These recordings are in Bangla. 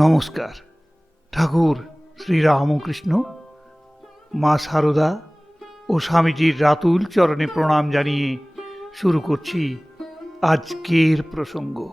নমস্কার। ঠাকুর শ্রীরামকৃষ্ণ মা সারদা ও স্বামীজির রাতুল চরণে প্রণাম জানিয়ে শুরু করছি আজকের প্রসঙ্গ।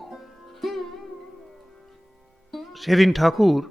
সেদিন ঠাকুর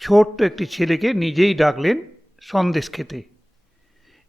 ছোট্ট একটি ছেলেকে নিজেই ডাকলেন সন্দেশ খেতে।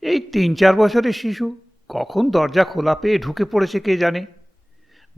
এই তিন চার বছরের শিশু, কখন দরজা খোলা পেয়ে ঢুকে পড়েছে কে জানে?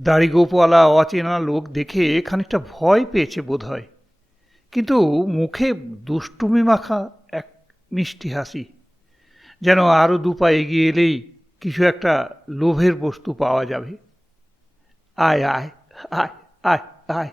দাড়ি গোপওয়ালা অচেনা লোক দেখে খানিকটা ভয় পেয়েছে বোধহয়। কিন্তু মুখে দুষ্টুমি মাখা এক মিষ্টি হাসি। যেন আরও দু পা এগিয়ে এলেই কিছু একটা লোভের বস্তু পাওয়া যাবে। আয় আয় আয় আয় আয়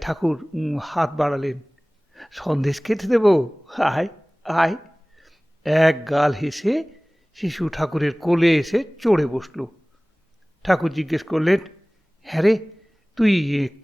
ঠাকুর হাত বাড়ালেন। সন্দেশ খেতে দেব? আয় আয়। এক গাল হেসে শিশু ঠাকুরের কোলে এসে চড়ে বসল। ঠাকুর জিজ্ঞেস করলেন হ্যাঁ রে, তুই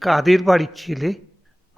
কাদের বাড়ির ছেলে?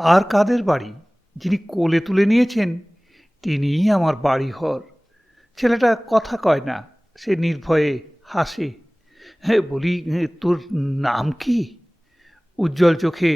আর কাদের বাড়ি? যিনি কোলে তুলে নিয়েছেন, তিনিই আমার বাড়িঘর। ছেলেটা কথা কয় না, সে নির্ভয়ে হাসে। হ্যাঁ বলি তোর নাম কি? উজ্জ্বল চোখে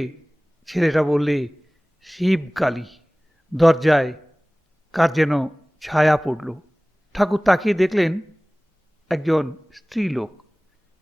ছেলেটা বললে, শিবকালী। দরজায় কার যেন ছায়া পড়ল। ঠাকুর তাকিয়ে দেখলেন একজন স্ত্রীলোক।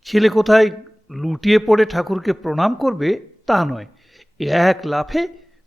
ছেলে কোথায় লুটিয়ে পড়ে ঠাকুরকে প্রণাম করবে তা নয়, এক লাফে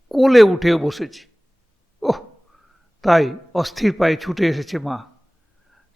কোলে উঠে বসেছে। ওহ, তাই অস্থির পায়ে ছুটে এসেছে মা।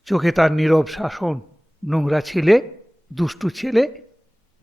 চোখে তার নীরব শাসন, নোংরা ছেলে, দুষ্টু ছেলে,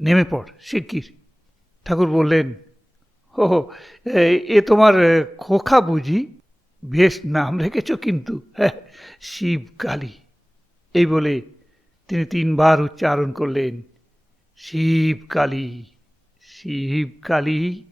নেমে পড়, শিগগির। ঠাকুর বললেন ও এ- তোমার খোখা বুঝি? বেশ নাম রেখেছ কিন্তু হ্যাঁ শিব কালী। এই বলে তিনি তিনবার উচ্চারণ করলেন, শিব কালী শিবকালী শিবকালী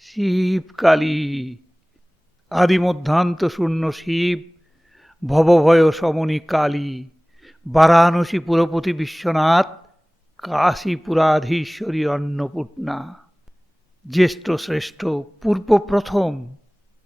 শিবকালী। আদিমধ্যান্ত শূন্য শিব, ভবভয় সমনী কালী। বারাণসী পুরপতি বিশ্বনাথ, কাশীপুরাধীশ্বরী অন্নপূর্ণা। জ্যেষ্ঠ শ্রেষ্ঠ, পূর্ব প্রথম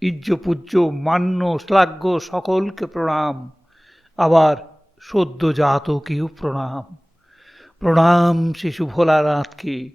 ইজ্জপূজ্য মান্য, শ্লাঘ্য সকলকে প্রণাম। আবার সদ্যজাতকেও প্রণাম। প্রণাম শিশু ভোলানাথকে।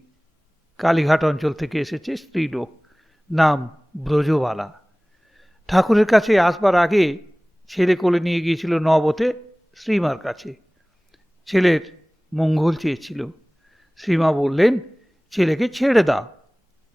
কালীঘাট অঞ্চল থেকে এসেছে স্ত্রীলোক নাম ব্রজবালা। ঠাকুরের কাছে আসবার আগে ছেলে কোলে নিয়ে গিয়েছিল নবতে শ্রীমার কাছে। ছেলের মঙ্গল চেয়েছিল। শ্রীমা বললেন, ছেলেকে ছেড়ে দাও।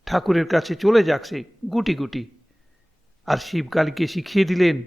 ঠাকুরের কাছে চলে যাক সে গুটি গুটি। আর শিবকালীকে শিখিয়ে দিলেন,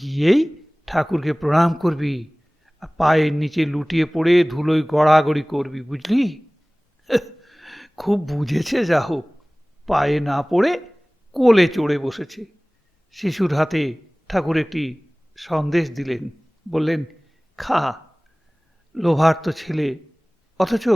গিয়েই ঠাকুরকে প্রণাম করবি, আর পায়ের নিচে লুটিয়ে পড়ে ধুলোয় গড়াগড়ি করবি, বুঝলি? খুব বুঝেছে যা হোক পায়ে না পড়ে কোলে চড়ে বসেছে। শিশুর হাতে ঠাকুর একটি সন্দেশ দিলেন, বললেন, খা লোভার্ত ছেলে। অথচ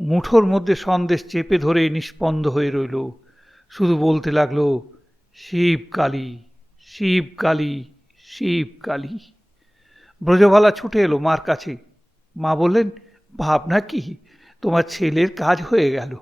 মুঠোর মধ্যে সন্দেশ চেপে ধরে নিষ্পন্দ হয়ে রইল। শুধু বলতে লাগল, শিব কালী শিব কালী শিব কালী। ব্রজবালা ছুটে এলো মার কাছে। মা বললেন, ভাবনা কি? তোমার ছেলের কাজ হয়ে গেল।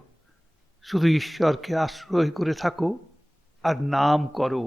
শুধু ঈশ্বরকে আশ্রয় করে থাকো আর নাম করো।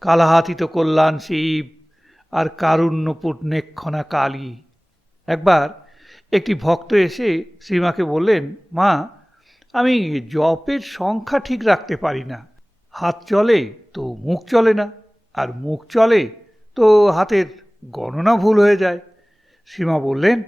কালাহাতিত কল্যাণ শিব আর কারুণ্যপূর্ণেক্ষণা কালী একবার একটি ভক্ত এসে শ্রীমাকে বললেন, মা, আমি জপের সংখ্যা ঠিক রাখতে পারি না। হাত চলে তো মুখ চলে না, আর মুখ চলে তো হাতের গণনা ভুল হয়ে যায়। সীমা বললেন,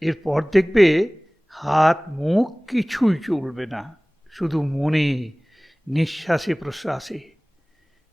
এরপর দেখবে হাত, মুখ কিছুই চলবে না, শুধু মনে নিঃশ্বাসে প্রশ্বাসে।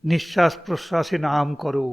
নিঃশ্বাস প্রশ্বাসে নাম করো,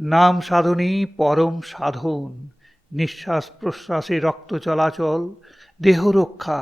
নাম সাধনই পরম সাধন। নিঃশ্বাস প্রশ্বাসে রক্ত চলাচল, দেহ রক্ষা,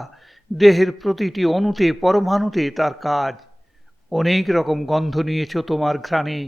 দেহের প্রতিটি অণুতে, পরমাণুতে তার কাজ। অনেক রকম গন্ধ নিয়েছ তোমার ঘ্রাণে,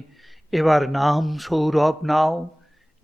এবার নাম সৌরভ নাও।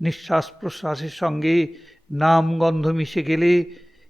নিঃশ্বাস প্রশ্বাসের সঙ্গে নাম গন্ধ মিশে গেলে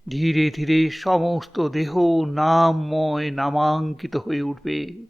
ধীরে ধীরে সমস্ত দেহ নামময় নামাঙ্কিত হয়ে উঠবে।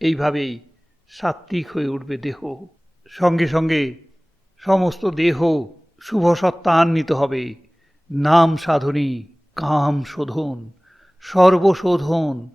এইভাবেই সাত্ত্বিক হয়ে উঠবে দেহ। সঙ্গে সঙ্গে সমস্ত দেহ শুভ সত্তান্বিত হবে। নাম সাধনী, কাম শোধন, সর্বশোধন,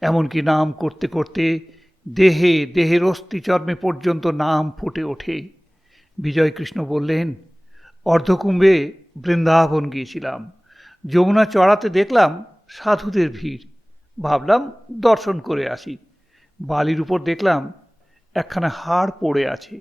এমনকি নাম করতে করতে দেহে, দেহের অস্থিচর্মে পর্যন্ত নাম ফুটে ওঠে। বিজয়কৃষ্ণ বললেন, অর্ধকুম্ভে বৃন্দাবন গিয়েছিলাম। যমুনা চড়াতে দেখলাম সাধুদের ভিড়। ভাবলাম দর্শন করে আসি। বালির উপর দেখলাম একখানা হাড় পড়ে আছে।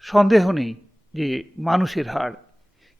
সন্দেহ নেই যে মানুষের হাড়।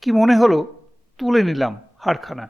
কি মনে হলো, তুলে নিলাম হাড়খানা।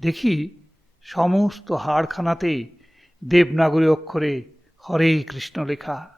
দেখি সমস্ত হাড়খানাতে দেবনাগরী অক্ষরে হরে কৃষ্ণ লেখা।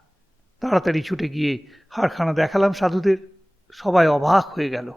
তাড়াতাড়ি ছুটে গিয়ে হাড়খানা দেখালাম সাধুদের। সবাই অবাক হয়ে গেল।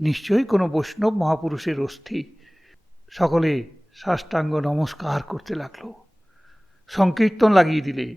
নিশ্চয়ই কোনো বৈষ্ণব মহাপুরুষের অস্থি। সকলে সাষ্টাঙ্গ নমস্কার করতে লাগল। সংকীর্তন লাগিয়ে দিলে।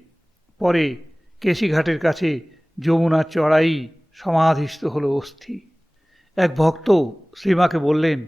পরে কেশিঘাটের কাছে যমুনা চড়াই সমাধিস্থ হলো অস্থি। এক ভক্ত শ্রীমাকে বললেন,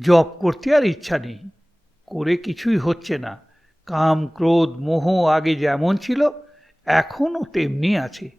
জপ করতে আর ইচ্ছা নেই। করে কিছুই হচ্ছে না। কাম, ক্রোধ, মোহ আগে যেমন ছিল, এখনও তেমনি আছে।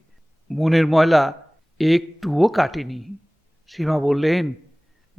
মনের ময়লা একটুও কাটেনি। সীমা বললেন,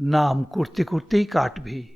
নাম করতে করতেই কাটবে।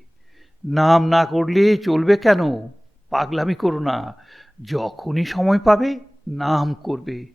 নাম না করলে চলবে কেন? পাগলামি করো না। যখনই সময় পাবে, নাম করবে।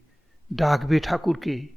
ডাকবে ঠাকুরকে।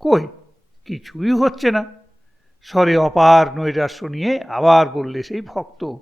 কই? কিছুই হচ্ছে না। স্বরে অপার নৈরাশ্য নিয়ে আবার বললে সেই ভক্ত,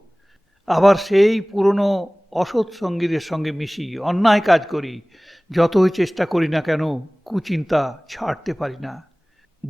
আবার সেই পুরনো অসৎ সঙ্গীদের সঙ্গে মিশি, অন্যায় কাজ করি। যতই চেষ্টা করি না কেন, কুচিন্তা ছাড়তে পারি না।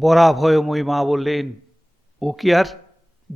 বরা ভয়ময়ী মা বললেন, ও কি আর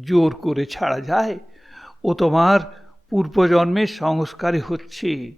জোর করে ছাড়া যায়? ও তোমার পূর্বজন্মের সংস্কারে হচ্ছে,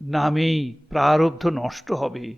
নামেই প্রারব্ধ নষ্ট হবে।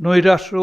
নৈরাশ্য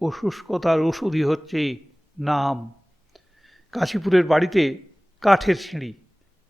ও শুষ্কতার ওষুধই হচ্ছে নাম। কাশীপুরের বাড়িতে কাঠের সিঁড়ি,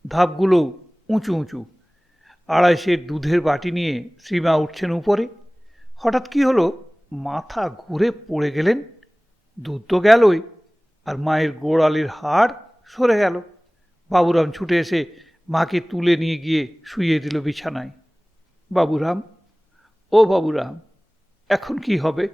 ধাপগুলো উঁচু উঁচু। আড়াইশের দুধের বাটি নিয়ে শ্রীমা উঠছেন উপরে। হঠাৎ কি হলো? মাথা ঘুরে পড়ে গেলেন দুধ তো গেলই, আর মায়ের গোড়ালির হাড় সরে গেল। বাবুরাম ছুটে এসে মাকে তুলে নিয়ে গিয়ে শুইয়ে দিল বিছানায়। বাবুরাম, ও বাবুরাম, এখন কি হবে?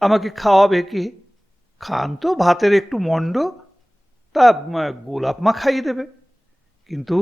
আমাকে খাওয়াবে কে? খান তো ভাতের একটু মণ্ড, তা গোলাপ মা খাইয়ে দেবে। কিন্তু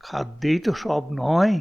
খাদ্যেই তো সব নয়,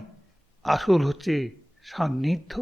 আসল হচ্ছে সান্নিধ্য।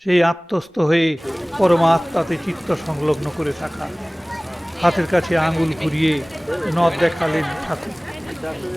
সেই আত্মস্থ হয়ে পরমাত্মাতে চিত্ত সংলগ্ন করে থাকা। হাতের কাছে আঙুল ঘুরিয়ে নদ দেখালেন ঠাকুর।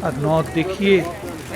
আর নদ দেখিয়ে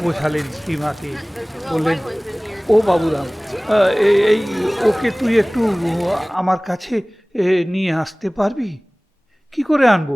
বোঝালেন শ্রীমাকে, বললেন, ও বাবুরাম এই ওকে তুই একটু আমার কাছে নিয়ে আসতে পারবি? কি করে আনব?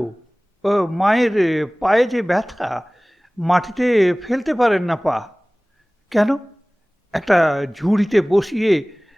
মায়ের পায়ে যে ব্যথা, মাটিতে ফেলতে পারেন না পা। কেন? একটা ঝুড়িতে বসিয়ে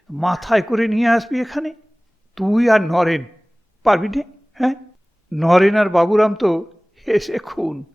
মাথায় করে নিয়ে আসবি এখানে। তুই আর নরেন, পারবি নে? হ্যাঁ? নরেন আর বাবুরাম তো হেসে খুন।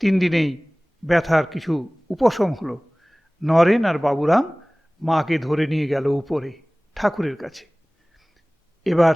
তিন দিনেই ব্যথার কিছু উপশম হলো। নরেন আর বাবুরাম মাকে ধরে নিয়ে গেল উপরে, ঠাকুরের কাছে। এবার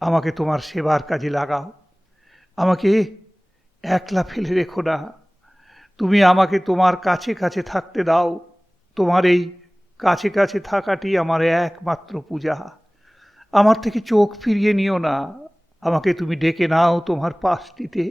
আমাকে তোমার সেবার কাজে লাগাও। আমাকে একলা ফেলে রেখো না। তুমি আমাকে তোমার কাছে কাছে থাকতে দাও। তোমার এই কাছে কাছে থাকাটি আমার একমাত্র পূজা। আমার থেকে চোখ ফিরিয়ে নিও না। আমাকে তুমি ডেকে নাও তোমার পাশটিতে।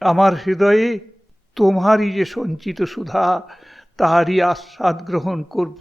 আমার হৃদয়ে তোমারই যে সঞ্চিত সুধা, তারই আস্বাদ গ্রহণ করব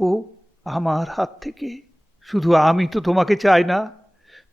আমার হাত থেকে। শুধু আমি তো তোমাকে চাই না,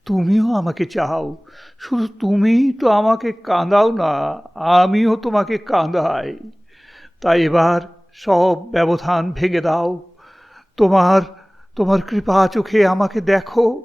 তুমিও আমাকে চাও। শুধু তুমিই তো আমাকে কাঁদাও না, আমিও তোমাকে কাঁদাই। তাই এবার সব ব্যবধান ভেঙে দাও। তোমার তোমার কৃপা চোখে আমাকে দেখো।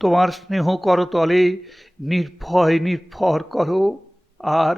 তোমার স্নেহ করতলে নির্ভয় নির্ভর করো। আর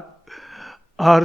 আর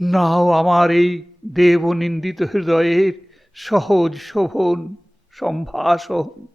নাও আমার এই দেবনিন্দিত হৃদয়ের সহজ শোভন, সম্ভাষণ।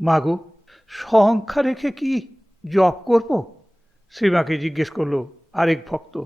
মাগো, সংখ্যা রেখে কি জপ করব? শ্রীমাকে জিজ্ঞেস করল আরেক ভক্ত।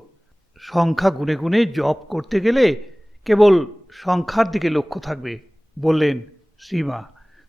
সংখ্যা গুনে গুনে জপ করতে গেলে কেবল সংখ্যার দিকে লক্ষ্য থাকবে। বললেন শ্রীমা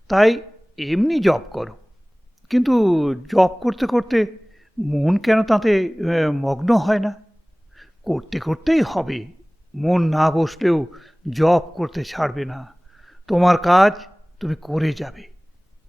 তাই এমনি জপ করো। কিন্তু জপ করতে করতে মন কেন তাতে মগ্ন হয় না? করতে করতেই হবে। মন না বসলেও জপ করতে ছাড়বে না। তোমার কাজ তুমি করে যাবে।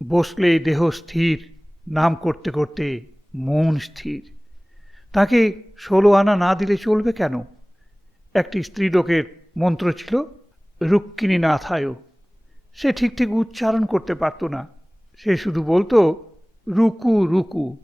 বসলে দেহ স্থির, নাম করতে করতে মন স্থির। তাকে ষোলো আনা না দিলে চলবে কেন? একটি স্ত্রীলোকের মন্ত্র ছিল রুক্মিণী নাথায়ও সে ঠিক ঠিক উচ্চারণ করতে পারত না। সে শুধু বলতো, রুকু রুকু।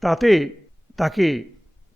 তাতে তাকে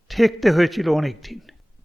ঠেকতে হয়েছিল অনেক দিন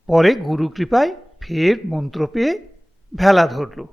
পরে গুরু কৃপায় ফের মন্ত্র পেয়ে ভেলা ধরল।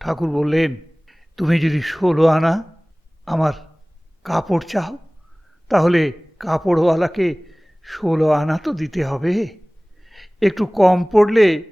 ঠাকুর বললেন, তুমি যদি ষোলো আনা, আমার কাপড় চাও, তাহলে কাপড়ওয়ালাকে ষোলো আনা তো দিতে হবে। একটু কম পড়লে,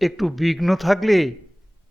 একটু বিঘ্ন থাকলে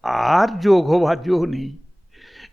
আর যোগ নেই।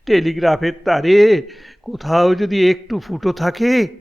টেলিগ্রাফের তারে কোথাও যদি একটু ফুটো থাকে,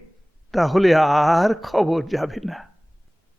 তাহলে আর খবর যাবে না।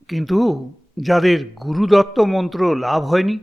কিন্তু যাদের গুরুদত্ত মন্ত্র লাভ হয়নি,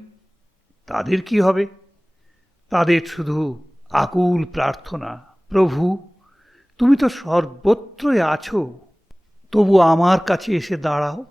তাদের কি হবে? তাদের শুধু আকুল প্রার্থনা, প্রভু, তুমি তো সর্বত্রই আছো, তবু আমার কাছে এসে দাঁড়াও।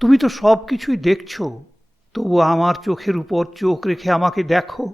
তুমি তো সব কিছুই দেখছ তবু আমার চোখের উপর চোখ রেখে আমাকে দেখো।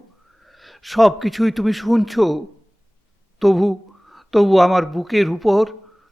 সব কিছুই তুমি শুনছ। তবু তবু আমার বুকের উপর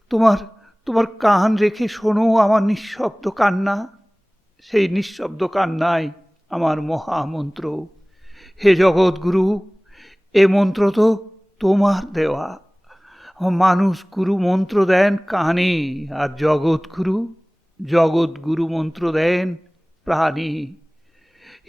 তোমার তোমার কান রেখে শোনো আমার নিঃশব্দ কান্না। সেই নিঃশব্দ কান্নাই আমার মহামন্ত্র। হে জগৎগুরু, এ মন্ত্র তো তোমার দেওয়া। মানুষ গুরু মন্ত্র দেন কানে, আর জগৎগুরু জগৎগুরু মন্ত্র দেন প্রাণী।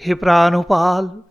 হে প্রাণপাল,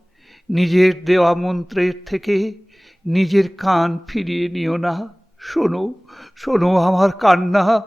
নিজের দেওয়া মন্ত্রের থেকে নিজের কান ফিরিয়ে নিও না। শোনো শোনো আমার কান্না,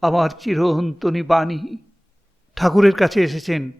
আমার চিরন্তনী বাণী। ঠাকুরের কাছে এসেছেন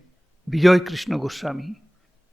বিজয়কৃষ্ণ গোস্বামী।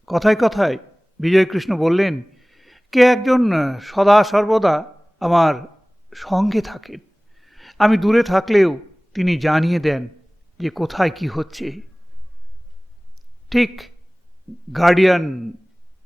কথায় কথায় বিজয়কৃষ্ণ বললেন, কে একজন সদা সর্বদা আমার সঙ্গে থাকেন? আমি দূরে থাকলেও তিনি জানিয়ে দেন যে কোথায় কি হচ্ছে। ঠিক গার্ডিয়ান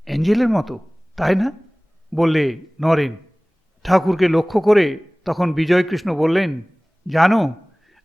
অ্যাঞ্জেলের মতো, তাই না? বললে নরেন। ঠাকুরকে লক্ষ্য করে তখন বিজয়কৃষ্ণ বললেন, জানো,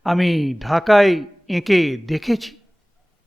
আমি ঢাকায় এঁকে দেখেছি।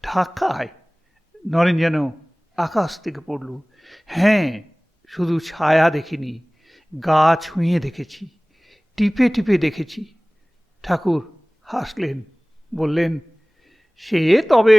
ঢাকায়? নরেন যেন আকাশ থেকে পড়ল। হ্যাঁ শুধু ছায়া দেখিনি, গা ছুঁয়ে দেখেছি, টিপে টিপে দেখেছি। ঠাকুর হাসলেন, বললেন সে তবে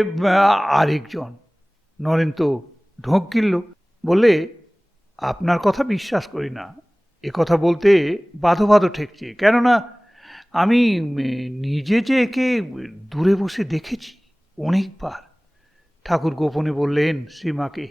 আরেকজন। নরেন তো ঢোঁক গিলল বলে আপনার কথা বিশ্বাস করি না। এ কথা বলতে বাধো বাধো ঠেকছে। কেননা, আমি নিজে যে একে দূরে বসে দেখেছি অনেকবার। ঠাকুর গোপনে বললেন, শ্রীমাকে,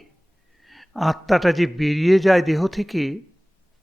আত্মাটা যে বেরিয়ে যায় দেহ থেকে,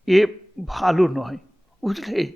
এ ভালো নয়। বুঝলে?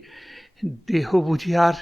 দেহ বুঝি আর,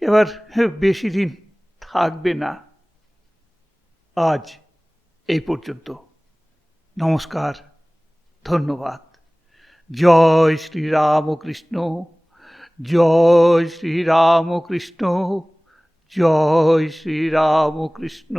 এবার বেশি দিন থাকবে না। আজ এই পর্যন্ত। নমস্কার ধন্যবাদ। জয় শ্রীরামকৃষ্ণ জয় শ্রীরামকৃষ্ণ জয় শ্রীরামকৃষ্ণ।